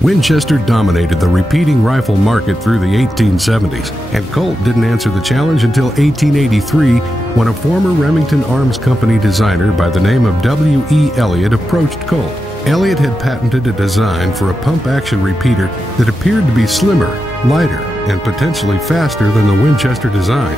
Winchester dominated the repeating rifle market through the 1870s, and Colt didn't answer the challenge until 1883 when a former Remington Arms Company designer by the name of W.E. Elliott approached Colt. Elliott had patented a design for a pump action repeater that appeared to be slimmer, lighter, and potentially faster than the Winchester design.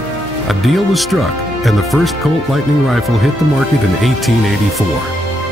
A deal was struck, and the first Colt Lightning rifle hit the market in 1884.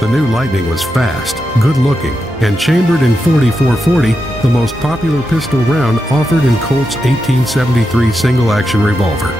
The new Lightning was fast, good looking, and chambered in 4440, the most popular pistol round offered in Colt's 1873 single action revolver.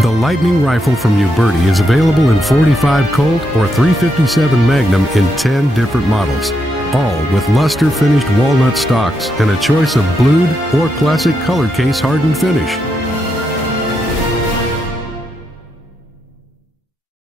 The Lightning rifle from Uberti is available in 45 Colt or 357 Magnum in 10 different models, all with luster finished walnut stocks and a choice of blued or classic color case hardened finish.